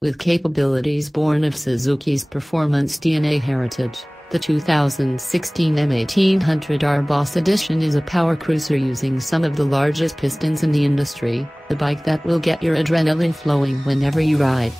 With capabilities born of Suzuki's performance DNA heritage, the 2016 M1800R Boss Edition is a power cruiser using some of the largest pistons in the industry, a bike that will get your adrenaline flowing whenever you ride.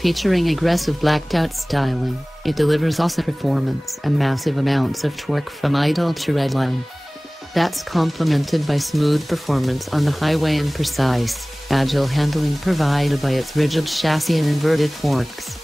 Featuring aggressive blacked-out styling, it delivers awesome performance and massive amounts of torque from idle to redline. That's complemented by smooth performance on the highway and precise, agile handling provided by its rigid chassis and inverted forks.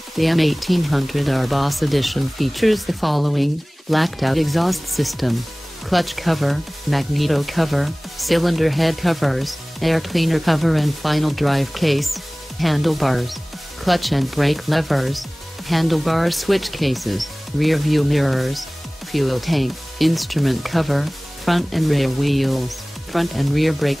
The M1800R Boss Edition features the following, blacked out exhaust system, clutch cover, magneto cover, cylinder head covers, air cleaner cover and final drive case, handlebars, clutch and brake levers, handlebar switch cases, rear view mirrors, fuel tank, instrument cover, front and rear wheels, front and rear brake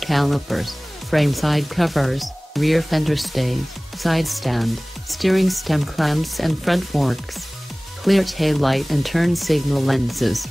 calipers, frame side covers, rear fender stays, side stand, steering stem clamps and front forks. Clear tail light and turn signal lenses.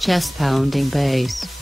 Chest pounding bass.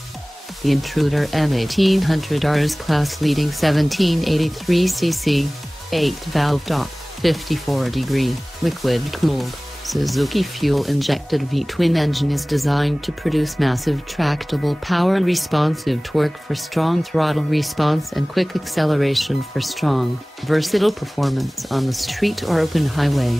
The Intruder M1800R is class leading 1783cc, 8 valve top, 54 degree, liquid cooled. Suzuki fuel-injected V-twin engine is designed to produce massive tractable power and responsive torque for strong throttle response and quick acceleration for strong, versatile performance on the street or open highway.